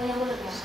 ก็ยังไม่เลิกนะส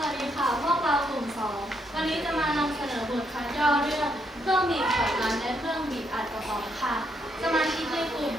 วัสดีค่ะ พวกเรากลุ่มสองวันนี้จะมานำเสนอบทคัดย่อเรื่องเครื่องบีบขวดน้ำและเครื่องบีบอัดกระป๋องค่ะ สมาชิกในกลุ่ม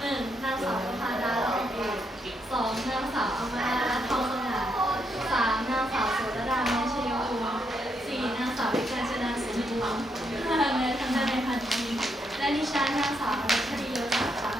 หนึ่งนางสาวประภาดาละอองเอกสองนางสาวอมรารัตน์ทองสง่าสามนางสาวโสรดาแมชยภูมิสี่นางสาววิการชนาสิริวังห้านายทางด้านในพันธีและดิฉันนางสาวรัชรีโยศักดิ์ค่ะ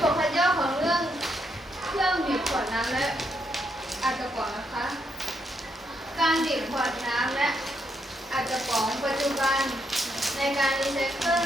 บทคัดย่อของเรื่องเครื่องบีบขวดน้ำและอัดกระป๋องนะคะ การบีบขวดน้ำและอัดกระป๋องปัจจุบัน ในการรีไซเคิล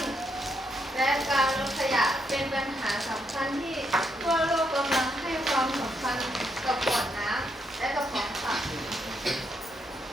และการลดขยะเป็นปัญหาสำคัญที่ทั่วโลกกำลังให้ความสำคัญกับขวดน้ำและกระป๋องค่ะ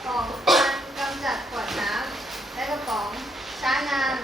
ของการกำจัดขวดน้ำและกระป๋องช้านาน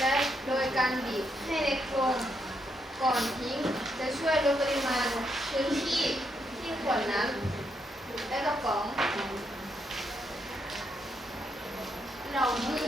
และโดยการบีบให้เล็กลงก่อนทิ้งจะช่วยลดปริมาณพื้นที่ที่ขวดน้ำและกระป๋อง เหล่านี้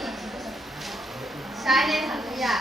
ใช้ในถังขยะ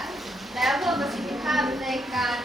แล้วเพิ่มประสิทธิภาพในการ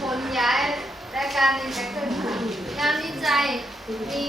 ขนย้ายและการรีไซเคิลค่ะงานวิจัยมี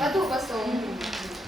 วัตถุประสงค์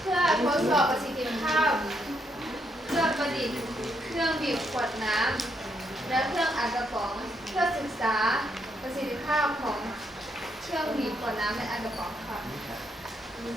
เพื่อทดสอบประสิทธิภาพเพื่อประดิษฐ์เครื่องบีบขวดน้ำและเครื่องอัดกระป๋องเพื่อศึกษาประสิทธิภาพของเครื่องบีบขวดน้ำและอัดกระป๋องค่ะ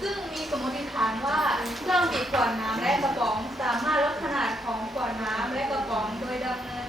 ซึ่งมีสมมติฐานว่าเครื่องบีบขวดน้ำและกระป๋องสามารถลดขนาดของขวดน้ำและกระป๋องโดยดำเนิน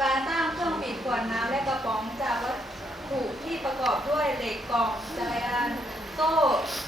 การสร้างเครื่องบีบขวดน้ำและกระป๋องจากวัตถุที่ประกอบด้วยเหล็กกล่องจักรยานโซ่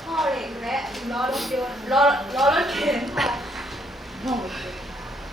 ท่อเหล็กและล้อรถยนต์ล้อล้อรถเข็นค่ะ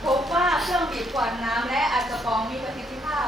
พบว่าเครื่องบีบขวดน้ำและอัดกระป๋องมีประสิทธิภาพ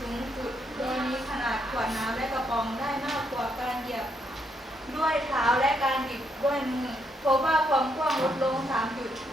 สูงสุดโดยมีขนาดขวดน้ำและกระป๋องได้มากกว่าการเหยียบด้วยเท้าและการบีบ พบว่าความกว้างลดลง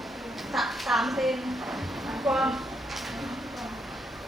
3.3เซนความ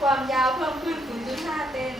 ความยาวเพิ่มขึ้น 0.5 เซน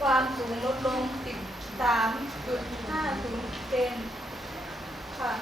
ความสูงลดลง 13.50 เซน ค่ะ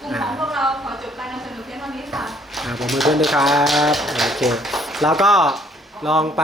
กลุ่มของพวกเราขอจบการนำเสนอเพียงเท่านี้ค่ะอ่าผมมือเพื่อนด้วยครับโอเคแล้วก็ลองไป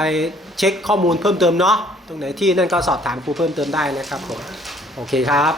เช็คข้อมูลเพิ่มเติมเนาะตรงไหนที่นั่นก็สอบถามครูเพิ่มเติมได้นะครับผมโอเคครับ